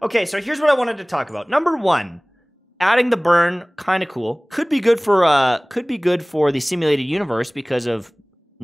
Okay, so here's what I wanted to talk about. Number one, adding the burn, kind of cool. Could be good for uh, could be good for the simulated universe because of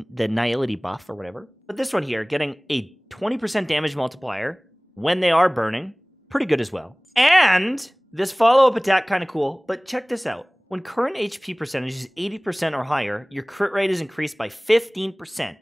the nihility buff or whatever. But this one here, getting a 20% damage multiplier when they are burning, pretty good as well. And this follow-up attack, kind of cool. But check this out. When current HP percentage is 80% or higher, your crit rate is increased by 15%.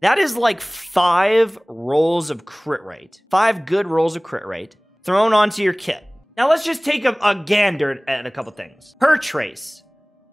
That is like five rolls of crit rate. Five good rolls of crit rate thrown onto your kit. Now let's just take a, a gander at a couple things. Per trace.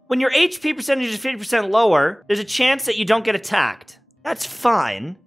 When your HP percentage is 50% lower, there's a chance that you don't get attacked. That's fine.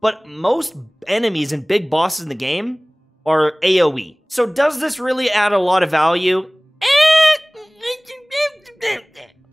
But most enemies and big bosses in the game are AoE. So does this really add a lot of value?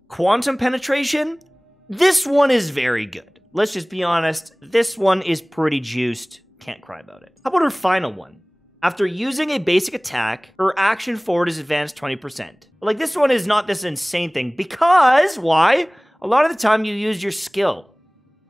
Quantum penetration? This one is very good. Let's just be honest. This one is pretty juiced. Can't cry about it. How about her final one? After using a basic attack, her action forward is advanced 20%. Like, this one is not this insane thing because, why? A lot of the time you use your skill.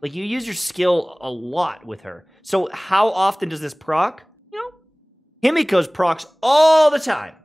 Like, you use your skill a lot with her. So, how often does this proc? You know, Himeko's procs all the time.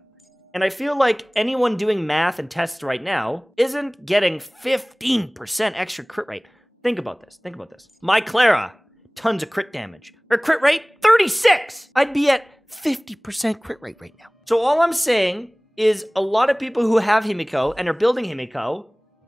And I feel like anyone doing math and tests right now isn't getting 15% extra crit rate. Think about this. Think about this. My Clara, tons of crit damage. Her crit rate, 36. I'd be at 50% crit rate right now. So all I'm saying is a lot of people who have Himeko and are building Himeko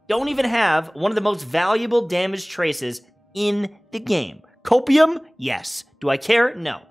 don't even have one of the most valuable damage traces in the game. Copium? Yes. Do I care? No.